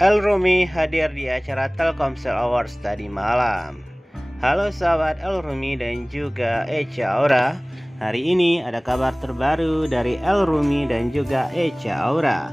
El Rumi hadir di acara Telkomsel Awards tadi malam. Halo sahabat El Rumi dan juga Echa Aura. Hari ini ada kabar terbaru dari El Rumi dan juga Echa Aura.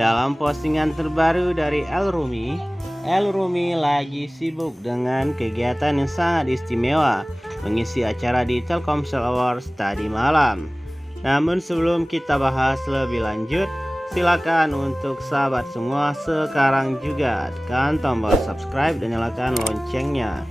Dalam postingan terbaru dari El Rumi, El Rumi lagi sibuk dengan kegiatan yang sangat istimewa mengisi acara di Telkomsel Awards tadi malam. Namun sebelum kita bahas lebih lanjut, Silakan untuk sahabat semua sekarang juga tekan tombol subscribe dan nyalakan loncengnya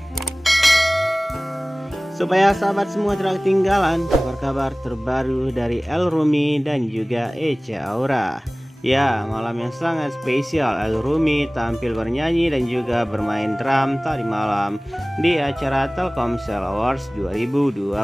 supaya sahabat semua tidak ketinggalan kabar-kabar terbaru dari El Rumi dan juga Echa Aura. Ya, malam yang sangat spesial El Rumi tampil bernyanyi dan juga bermain drum tadi malam di acara Telkomsel Awards 2024.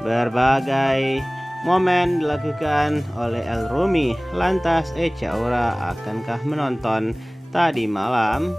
Berbagai momen dilakukan oleh El Rumi. Lantas Echa Aura akankah menonton tadi malam?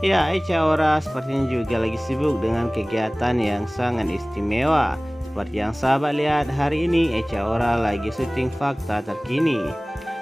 Ya, Echa Aura sepertinya juga lagi sibuk dengan kegiatan yang sangat istimewa. Seperti yang sahabat lihat hari ini Echa Aura lagi syuting fakta terkini.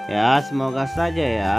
Ya, semoga saja ya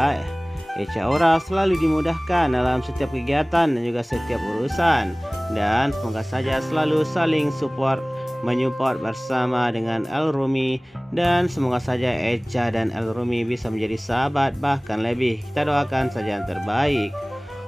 Echa Aura selalu dimudahkan dalam setiap kegiatan dan juga setiap urusan dan semoga saja selalu saling support menyupport bersama dengan El Rumi. Dan semoga saja Echa dan El Rumi bisa menjadi sahabat bahkan lebih. Kita doakan saja yang terbaik.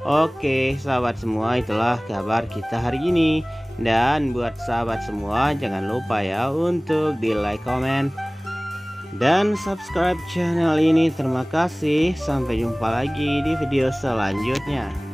Oke sahabat semua itulah kabar kita hari ini. Dan buat sahabat semua jangan lupa ya untuk di like comment dan subscribe channel ini. Terima kasih. Sampai jumpa lagi di video selanjutnya